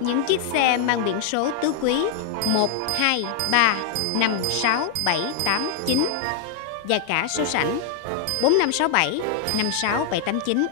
những chiếc xe mang biển số tứ quý 1, 2, 3, 5, 6, 7, 8, 9 và cả số sảnh 4567 56789.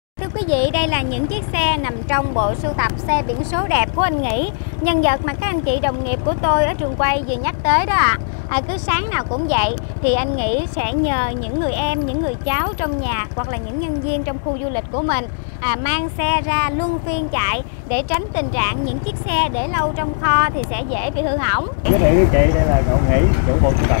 Thưa quý vị, đây là những chiếc xe nằm trong bộ sưu tập xe biển số đẹp của anh Nghĩ. Nhân vật mà các anh chị đồng nghiệp của tôi ở trường quay vừa nhắc tới đó ạ. À. À, cứ sáng nào cũng vậy thì anh Nghĩ sẽ nhờ những người em, những người cháu trong nhà hoặc là những nhân viên trong khu du lịch của mình à, mang xe ra luân phiên chạy để tránh tình trạng những chiếc xe để lâu trong kho thì sẽ dễ bị hư hỏng. Giới thiệu với chị đây là Ngộ Nghĩ, chủ bộ sưu tập.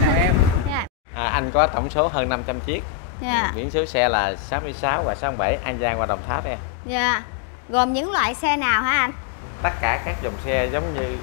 Chào em. Yeah. À, anh có tổng số hơn 500 chiếc. Yeah. Biển số xe là 66 và 67 An Giang và Đồng Tháp em. Yeah. Gồm những loại xe nào hả anh? Tất cả các dòng xe giống như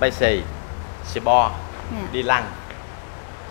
SH, Sport, Yeah. Đi Lăng,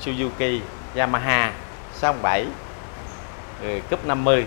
Suzuki, Yamaha, 67, rồi Cúp 50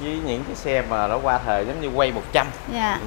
với những cái xe mà nó qua thời giống như quay 100. Dạ. Ừ.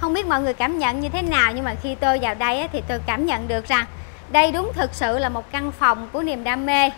Không biết mọi người cảm nhận như thế nào nhưng mà khi tôi vào đây á, thì tôi cảm nhận được rằng đây đúng thực sự là một căn phòng của niềm đam mê.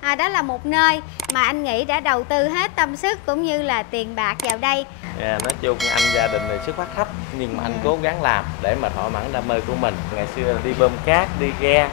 À, đó là một nơi mà anh nghĩ đã đầu tư hết tâm sức cũng như là tiền bạc vào đây. À, nói chung anh gia đình này xuất phát thấp nhưng mà anh Ừ. cố gắng làm để mà thỏa mãn đam mê của mình. Ngày xưa đi bơm cát, đi ghe,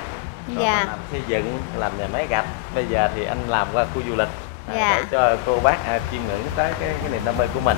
rồi Dạ. làm xây dựng, làm nhà máy gạch. Bây giờ thì anh làm qua khu du lịch à, Dạ. để cho cô bác à, chiêm ngưỡng tới cái, cái niềm đam mê của mình.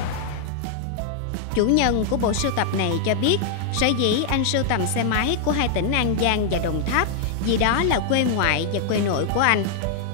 Chủ nhân của bộ sưu tập này cho biết, sở dĩ anh sưu tầm xe máy của hai tỉnh An Giang và Đồng Tháp vì đó là quê ngoại và quê nội của anh.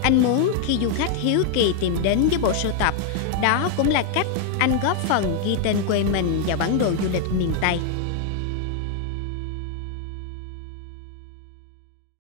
Anh muốn khi du khách hiếu kỳ tìm đến với bộ sưu tập, đó cũng là cách anh góp phần ghi tên quê mình vào bản đồ du lịch miền Tây.